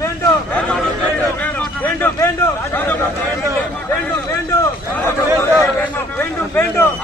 வேண்டும் வேண்டும் வேண்டும் வேண்டும் வேண்டும் வேண்டும் வேண்டும் வேண்டும் வேண்டும் வேண்டும்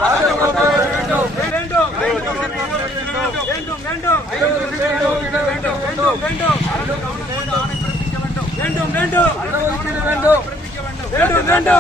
வேண்டும் வேண்டும்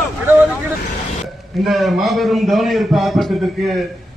இந்த மாபெரும் கவன ஈர்ப்பு ஆர்ப்பாட்டத்திற்கு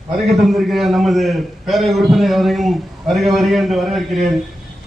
வருகை தந்திருக்கிற நமது பேரவை உறுப்பினர் அவரையும் வருக வருக என்று வரவேற்கிறேன்.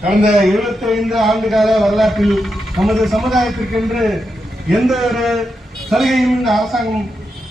கடந்த 25 ஆண்டு கால வரலாற்றில் நமது சமுதாயத்திற்கென்று எந்த ஒரு சலுகையும் இந்த அரசாங்கம்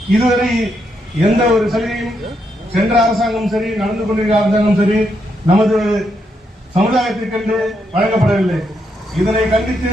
இதுவரை எந்த ஒரு சலுகையும் சென்ற அரசாங்கம் சரி நடந்து கொண்டிருக்கிற அரசாங்கம் சரி நமது சமுதாயத்திற்கென்று வழங்கப்படவில்லை. இதனை கண்டித்து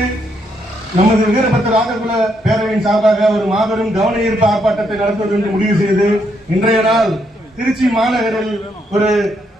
நமது வீரபத்திர ராஜகுல பேரவையின் சார்பாக ஒரு மாபெரும் கவன ஈர்ப்பு ஆர்ப்பாட்டத்தை நடத்துவது என்று முடிவு செய்து இன்றைய நாள் திருச்சி மாநகரில் ஒரு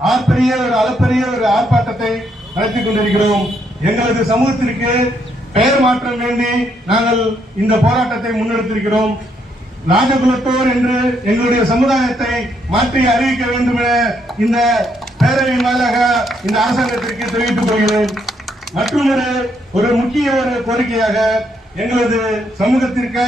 ஆர்ப்பரிய ஒரு அளப்பரிய ஒரு ஆர்ப்பாட்டம் நடத்தி கொண்டிருக்கிறோம். எங்களது சமூகத்திற்கு பெயர் மாற்றம் வேண்டி நாங்கள் இந்த போராட்டத்தை முன்னெடுத்திருக்கிறோம். ராஜகுலத்தோர் என்று எங்களுடைய சமுதாயத்தை மாற்றி அறிவிக்க வேண்டும் என இந்த பேரவையின் மேலாக இந்த அரசாங்கத்திற்கு தெரிவித்துக் கொள்கிறேன். மற்றும் ஒரு ஒரு முக்கிய ஒரு கோரிக்கையாக எங்களது சமூகத்திற்கு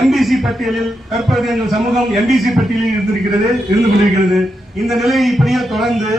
எம்பிசி பட்டியலில் தற்போது எங்கள் சமூகம் எம்பிசி பட்டியலில் இருந்திருக்கிறது இருந்து கொண்டிருக்கிறது. இந்த நிலையை இப்படியே தொடர்ந்து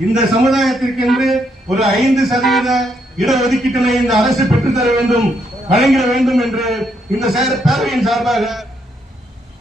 இந்த சமுதாயத்திற்கென்று ஒரு ஐந்து சதவீத இடஒதுக்கீட்டினை இந்த அரசு பெற்றுத்தர வேண்டும் வழங்கிட வேண்டும் என்று இந்த பேரவையின் சார்பாக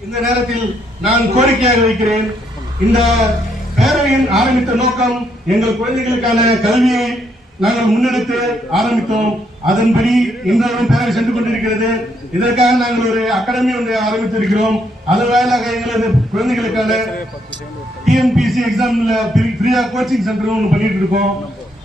இந்த நேரத்தில் நான் கோரிக்கையாக வைக்கிறேன். இந்த பேரவையின் ஆரம்பித்த நோக்கம் எங்கள் குழந்தைகளுக்கான கல்வியை நாங்கள் முன்னெடுத்து ஆரம்பித்தோம். அதன்படி இன்றும் பேரவை சென்று கொண்டிருக்கிறது. இதற்காக நாங்கள் ஒரு அகாடமி ஒன்றை ஆரம்பித்திருக்கிறோம். அதன் வாயிலாக எங்களது குழந்தைகளுக்கான டிஎன்பிசி எக்ஸாம்ல ஃப்ரீயா கோச்சிங் சென்டர் ஒன்று பண்ணிட்டு இருக்கோம்.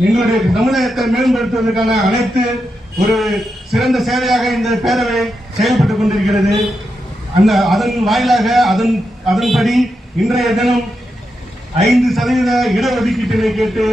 எங்களுடைய சமுதாயத்தை மேம்படுத்துவதற்கான அனைத்து ஒரு சிறந்த சேவையாக இந்த பேரவை செயல்பட்டுக் கொண்டிருக்கிறது. அந்த அதன் வாயிலாக அதன் அதன்படி இன்றைய தினம் ஐந்து சதவீத இடஒதுக்கீட்டினை கேட்டு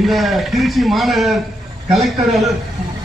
இந்த திருச்சி மாநகர் கலெக்டர்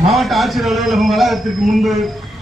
மாவட்ட ஆட்சியர் அலுவலகம் வளாகத்திற்கு முன்பு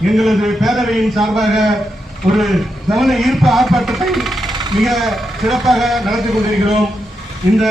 எங்களது பேரவையின் சார்பாக ஒரு கவன ஈர்ப்பு ஆர்ப்பாட்டத்தை மிக சிறப்பாக நடத்தி கொண்டிருக்கிறோம். இந்த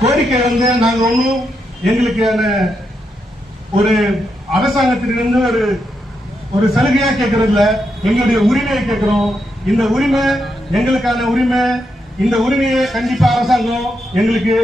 கோரிக்கை வந்து நாங்கள் ஒன்றும் எங்களுக்கான ஒரு அரசாங்கத்திலிருந்து ஒரு ஒரு சலுகையா கேட்கறதில்ல. எங்களுடைய உரிமையை கேட்கிறோம். இந்த உரிமை எங்களுக்கான உரிமை இந்த உரிமையை கண்டிப்பா அரசாங்கம் எங்களுக்கு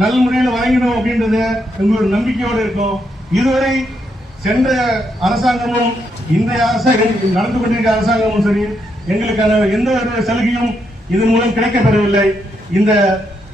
நல்ல முறையில் வழங்கிடும் அப்படின்றது எங்களோட நம்பிக்கையோடு இருக்கும். இதுவரை சென்ற அரசாங்கமும் இன்றைய அரசாங்கம் நடந்து கொண்டிருக்கிற அரசாங்கமும் சரி எங்களுக்கான எந்த ஒரு சலுகையும் இதன் மூலம் கிடைக்கப்பெறவில்லை. இந்த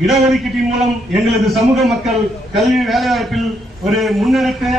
இடஒதுக்கீட்டின் மூலம் எங்களது சமூக மக்கள் கல்வி வேலைவாய்ப்பில் ஒரு முன்னெடுத்து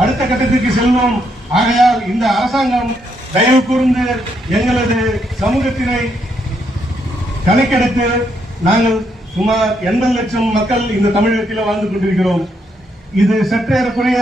அடுத்த கட்டத்திற்கு செல்வோம். ஆகையால் இந்த அரசாங்கம் தயவு கூர்ந்து எங்களது சமூகத்தினை கணக்கெடுத்து நாங்கள் சுமார் எண்பது லட்சம் மக்கள் இந்த தமிழகத்தில் வாழ்ந்து கொண்டிருக்கிறோம். இது சற்றேறக்குறைய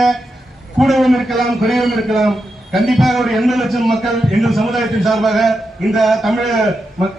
கூடவும் இருக்கலாம் குறையவும் இருக்கலாம். கண்டிப்பாக ஒரு எண்பது லட்சம் மக்கள் எங்கள் சமுதாயத்தின் சார்பாக இந்த தமிழக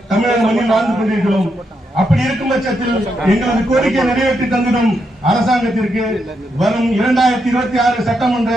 தமிழக மண்ணில் வாழ்ந்து கொண்டிருக்கிறோம். அப்படி இருக்கும் பட்சத்தில் எங்களது கோரிக்கை நிறைவேற்றி தந்திடும் அரசாங்கத்திற்கு வரும் இரண்டாயிரத்தி இருபத்தி ஆறு சட்டமன்ற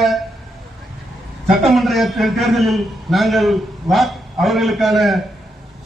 சட்டமன்ற தே- தேர்தலில் நாங்கள் வா- அவர்களுக்கான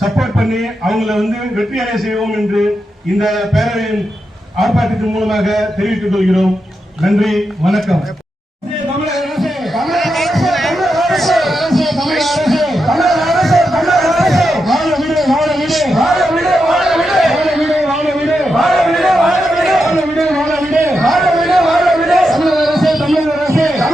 சப்போர்ட் பண்ணி அவங்கள வந்து வெற்றியடைய செய்வோம் என்று இந்த பேரவையின் ஆர்ப்பாட்டத்தின் மூலமாக தெரிவித்துக் கொள்கிறோம். நன்றி வணக்கம்.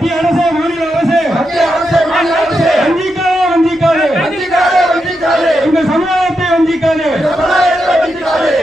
அரசு மத்திய அரசு மாநில அரசு. வஞ்சிக்காதே வஞ்சிக்காதே. வஞ்சிக்காதே வஞ்சிக்காதே. எங்கள் சமுதாயத்தை வஞ்சிக்காதே. சமுதாயத்தை வஞ்சிக்காதே.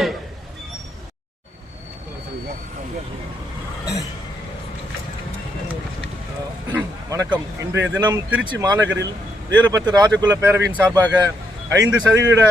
வணக்கம். இன்றைய தினம் திருச்சி மாநகரில் வீரபத்து ராஜகுல பேரவையின் சார்பாக ஐந்து சதவீத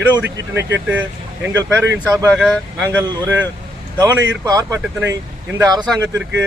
இடஒதுக்கீட்டினை கேட்டு எங்கள் பேரவையின் சார்பாக நாங்கள் ஒரு கவன ஈர்ப்பு ஆர்ப்பாட்டத்தினை இந்த அரசாங்கத்திற்கு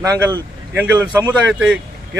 நாங்கள் எங்கள் சமுதாயத்தை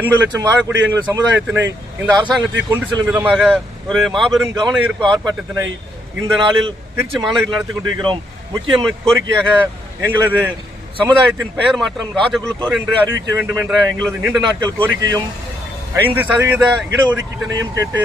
எண்பது லட்சம் வாழக்கூடிய எங்கள் சமுதாயத்தினை இந்த அரசாங்கத்தை கொண்டு செல்லும் விதமாக ஒரு மாபெரும் கவன ஈர்ப்பு ஆர்ப்பாட்டத்தினை இந்த நாளில் திருச்சி மாநகரில் நடத்தி கொண்டிருக்கிறோம். முக்கிய கோரிக்கையாக எங்களது சமுதாயத்தின் பெயர் மாற்றம் ராஜகுலத்தோர் என்று அறிவிக்க வேண்டும் என்ற எங்களது நீண்ட நாட்கள் கோரிக்கையும் ஐந்து சதவீத இடஒதுக்கீட்டினையும் கேட்டு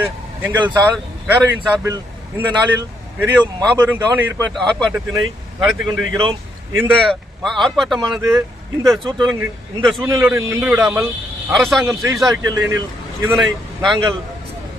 எங்கள் சார் பேரவையின் சார்பில் இந்த நாளில் பெரிய மாபெரும் கவன ஈர்ப்பு ஆர்ப்பாட்டத்தினை நடத்தி கொண்டிருக்கிறோம். இந்த ஆர்ப்பாட்டமானது இந்த சூழ்நிலை இந்த சூழ்நிலையோடு நின்று விடாமல் அரசாங்கம் செய்தாவிக்கவில்லை எனில் இதனை நாங்கள்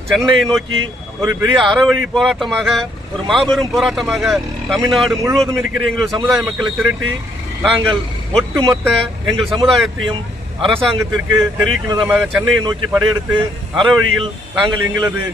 சென்னையை நோக்கி ஒரு பெரிய அறவழி போராட்டமாக ஒரு மாபெரும் போராட்டமாக தமிழ்நாடு முழுவதும் இருக்கிற எங்கள் சமுதாய மக்களை திரட்டி நாங்கள் ஒட்டுமொத்த எங்கள் சமுதாயத்தையும் அரசாங்கத்திற்கு தெரிவிக்கும் விதமாக சென்னையை நோக்கி படையெடுத்து அறவழியில் நாங்கள் எங்களது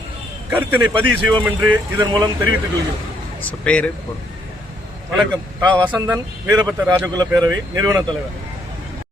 கருத்தினை பதிவு செய்வோம் என்று இதன் மூலம் தெரிவித்துக் கொள்கிறோம். பேரு வணக்கம். தா வசந்தன் வீரபத்த ராஜகுல பேரவை நிறுவன தலைவர்.